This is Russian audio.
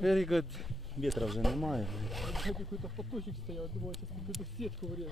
Very good. Ветра вже немає. Какой-то поточек стоял, думал, сейчас какую-то сетку врежу.